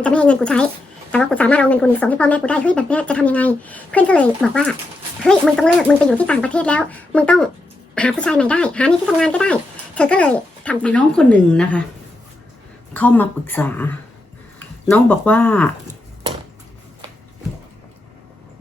มันจะไม่ให้เงินกูใช้ แต่ว่ากูสามารถเอาเงินกูส่งให้พ่อแม่กูได้ เฮ้ยแบบเนี้ยจะทำยังไง เพื่อนก็เลยบอกว่า เฮ้ยมึงต้องเลิก มึงไปอยู่ที่ต่างประเทศแล้ว มึงต้องหาผู้ชายใหม่ได้ หาในที่ทำงานก็ได้ เธอก็เลยทำมีน้องคนหนึ่งนะคะ เข้ามาปรึกษา น้องบอกว่า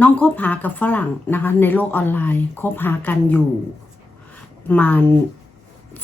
น้องคบหากับฝรั่งนะคะ ในโลกออนไลน์คบหากันอยู่ประมาณ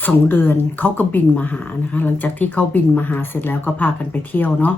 สองเดือนเขาก็บินมาหานะคะ หลังจากที่เขาบินมาหาเสร็จแล้วก็พากันไปเที่ยวเนาะ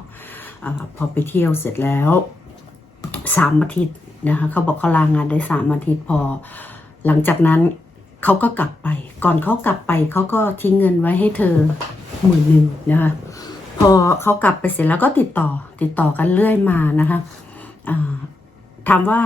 อพอไปเที่ยวเสร็จแล้วสามอาทิตย์นะคะเขาบอกเขาลางงานได้สามอาทิตย์พอ หลังจากนั้นเขาก็กลับไป ก่อนเขากลับไปเขาก็ทิ้งเงินไว้ให้เธอหมื่นหนึ่งนะคะพอเขากลับไปเสร็จแล้วก็ติดต่อติดต่อกันเรื่อยมานะคะถามว่า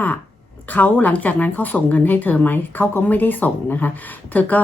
เขาหลังจากนั้นเขาส่งเงินให้เธอไหมเขาก็ไม่ได้ส่งนะคะ เธอก็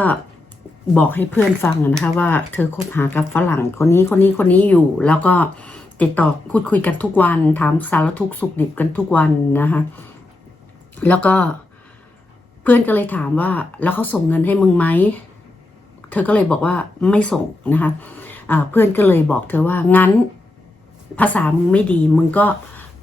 บอกให้เพื่อนฟังนะคะ ว่าเธอคบหากับฝรั่งคนนี้คนนี้คนนี้อยู่แล้วก็ ติดต่อพูดคุยกันทุกวัน ถามสารทุกสุขดิบกันทุกวันนะคะ แล้วก็เพื่อนก็เลยถามว่า แล้วเขาส่งเงินให้มึงไหม เธอก็เลยบอกว่าไม่ส่งนะคะอ่าเพื่อนก็เลยบอกเธอว่างั้นภาษามึงไม่ดี มึงก็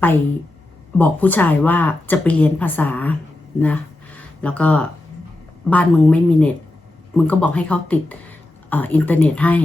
ไปบอกผู้ชายว่าจะไปเรียนภาษานะ แล้วก็บ้านมึงไม่มีเน็ต มึงก็บอกให้เขาติดออินเทอร์เน็ตให้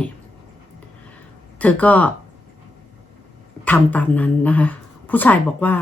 เธอก็ ทำตามนั้นนะคะ ผู้ชายบอกว่า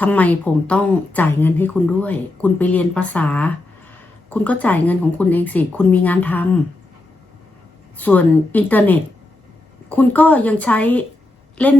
ทำไมผมต้องจ่ายเงินให้คุณด้วย คุณไปเรียนภาษา คุณก็จ่ายเงินของคุณเองสิ คุณมีงานทำส่วนอินเทอร์เน็ต คุณก็ยังใช้เล่น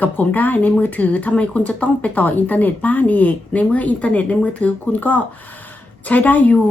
กับผมได้ในมือถือทำไมคุณจะต้องไปต่ออินเทอร์เน็ตบ้านอีก ในเมื่ออินเทอร์เน็ตในมือถือ คุณก็ใช้ได้อยู่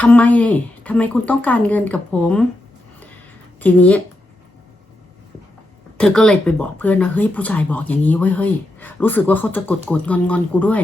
ทำไมทำไมคุณต้องการเงินกับผม ทีนี้ เธอก็เลยไปบอกเพื่อนนะเฮ้ยผู้ชายบอกอย่างนี้เว้ยเฮ้ยรู้สึกว่าเขาจะกดกดงอนงอนกูด้วย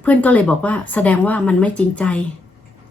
เพื่อนก็เลยบอกว่าแสดงว่ามันไม่จริงใจ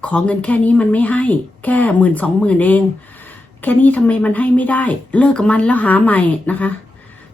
ขอเงินแค่นี้มันไม่ให้ แค่หมื่นสองหมื่นเอง แค่นี้ทำไมมันให้ไม่ได้ เลิกกับมันแล้วหาใหม่นะคะ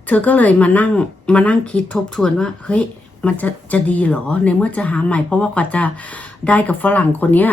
เธอก็เลยมานั่งมานั่งคิดทบทวนว่า เฮ้ยมันจะจะดีเหรอในเมื่อจะหาใหม่ เพราะว่ากว่าจะได้กับฝรั่งคนเนี้ย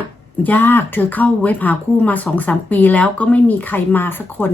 ยากเธอเข้าเว็บหาคู่มาสองสามปีแล้วก็ไม่มีใครมาสักคน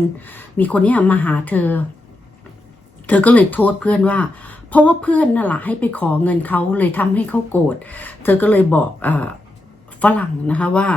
มีคนเนี้ยมาหาเธอ เธอก็เลยโทษเพื่อนว่า เพราะว่าเพื่อนน่ะแหละให้ไปขอเงินเขาเลยทำให้เขาโกรธเธอก็เลยบอกอฝรั่งนะคะว่า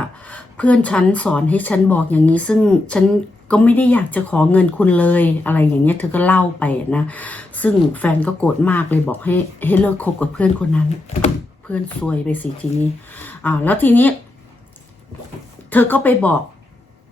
เพื่อนฉันสอนให้ฉันบอกอย่างนี้ ซึ่งฉันก็ไม่ได้อยากจะขอเงินคุณเลยอะไรอย่างเงี้ยเธอก็เล่าไปนะ ซึ่งแฟนก็โกรธมากเลยบอกให้ให้เลิกคบกับเพื่อนคนนั้น เพื่อนซวยไปสิทีนี้อ่าแล้วทีนี้ เธอก็ไปบอก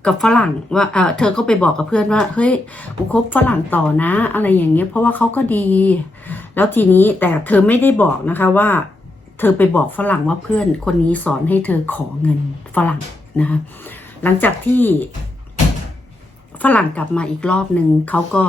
กับฝรั่งว่าเออเธอก็ไปบอกกับเพื่อนว่า เฮ้ยกูคบฝรั่งต่อนะ อะไรอย่างเงี้ย เพราะว่าเขาก็ดี แล้วทีนี้แต่เธอไม่ได้บอกนะคะว่า เธอไปบอกฝรั่งว่าเพื่อนคนนี้สอนให้เธอขอเงินฝรั่งนะคะ หลังจากที่ฝรั่งกลับมาอีกรอบหนึ่งเขาก็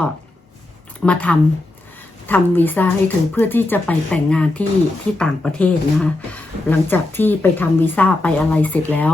มาทำทำวีซ่าให้เธอเพื่อที่จะไปแต่งงานที่ที่ต่างประเทศนะคะ หลังจากที่ไปทำวีซ่าไปอะไรเสร็จแล้ว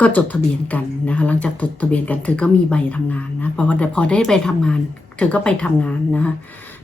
ก็จดทะเบียนกันนะคะหลังจากจดทะเบียนกัน เธอก็มีใบทำงานนะพอพอได้ไปทำงาน เธอก็ไปทำงานนะคะ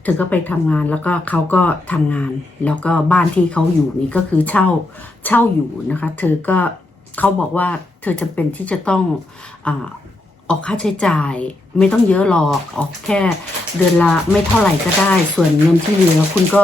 เธอก็ไปทำงานแล้วก็เขาก็ทำงาน แล้วก็บ้านที่เขาอยู่นี่ก็คือเช่าเช่าอยู่นะคะ เธอก็เขาบอกว่าเธอจำเป็นที่จะต้องอออกค่าใช้จ่าย ไม่ต้องเยอะหรอกออกแค่เดือนละไม่เท่าไหร่ก็ได้ ส่วนเงินที่เหลือคุณก็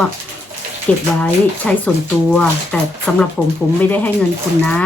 เก็บไว้ใช้ส่วนตัว แต่สำหรับผมผมไม่ได้ให้เงินคุณนะ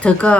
เธอก็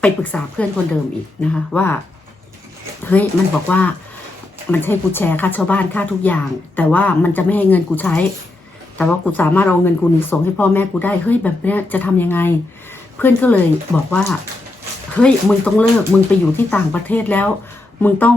ไปปรึกษาเพื่อนคนเดิมอีกนะคะ ว่าเฮ้ยมันบอกว่ามันใช่กูแชร์ค่าช่าบ้านค่าทุกอย่าง แต่ว่ามันจะไม่ให้เงินกูใช้ แต่ว่ากูสามารถเอาเงินกูนี่ส่งให้พ่อแม่กูได้เฮ้ยแบบเนี้ยจะทำยังไง เพื่อนก็เลยบอกว่าเฮ้ยมึงต้องเลิกมึงไปอยู่ที่ต่างประเทศแล้ว มึงต้อง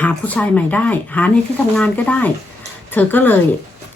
หาผู้ชายใหม่ได้ หาในที่ทำงานก็ได้ เธอก็เลย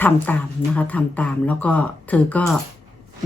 ทำตามนะคะทำตามแล้วก็เธอก็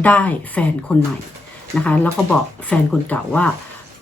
ได้แฟนคนใหม่นะคะแล้วก็บอกแฟนคนเก่าว่า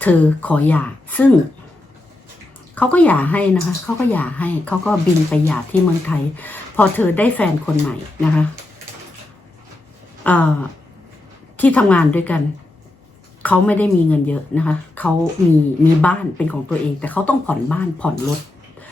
เธอขอหย่าซึ่งเขาก็หย่าให้นะคะเขาก็หย่าให้เขาก็บินไปหย่าที่เมืองไทย พอเธอได้แฟนคนใหม่นะคะที่ทำงานด้วยกันเขาไม่ได้มีเงินเยอะนะคะเขามีมีบ้านเป็นของตัวเอง แต่เขาต้องผ่อนบ้านผ่อนรถ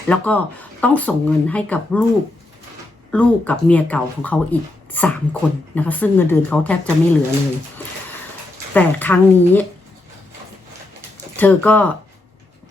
แล้วก็ต้องส่งเงินให้กับลูก ลูกกับเมียเก่าของเขาอีกสามคนนะคะ ซึ่งเงินเดือนเขาแทบจะไม่เหลือเลย แต่ครั้งนี้ เธอก็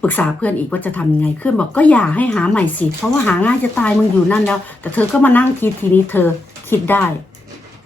ปรึกษาเพื่อนอีกว่าจะทำยังไงเพื่อนบอกก็อย่าให้หาใหม่สิ เพราะว่าหาง่ายจะตายมึงอยู่นั่นแล้ว แต่เธอก็มานั่งคิดทีนี้เธอคิดได้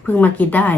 เพิ่งมาคิดได้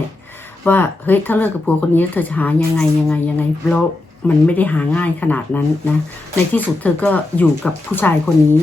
ว่าเฮ้ยถ้าเลิกกับผัวคนนี้เธอจะหายังไงยังไงยังไงแล้วมันไม่ได้หาง่ายขนาดนั้นนะในที่สุดเธอก็อยู่กับผู้ชายคนนี้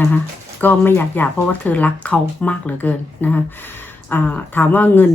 นะคะ ก็ไม่อยากหย่าเพราะว่าเธอรักเขามากเหลือเกินนะคะถามว่าเงิน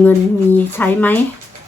เงินมีใช้ไหม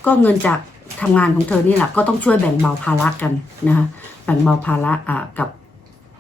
ก็เงินจากทำงานของเธอนี่แหละก็ต้องช่วยแบ่งเบาภาระกันนะคะแบ่งเบาภาระอ่ากับ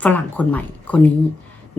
ฝรั่งคนใหม่คนนี้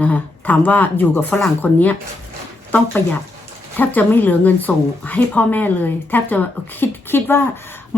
นะคะถามว่าอยู่กับฝรั่งคนเนี้ยต้องประหยัดแทบจะไม่เหลือเงินส่งให้พ่อแม่เลย แทบจะคิดคิดว่า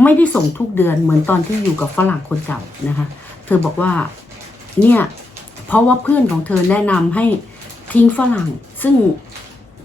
ไม่ได้ส่งทุกเดือนเหมือนตอนที่อยู่กับฝรั่งคนเก่านะคะ เธอบอกว่าเนี่ย เพราะว่าเพื่อนของเธอแนะนำให้ทิ้งฝรั่ง ซึ่ง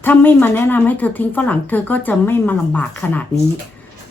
ถ้าไม่มาแนะนำให้เธอทิ้งฝรั่ง เธอก็จะไม่มาลำบากขนาดนี้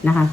นะคะ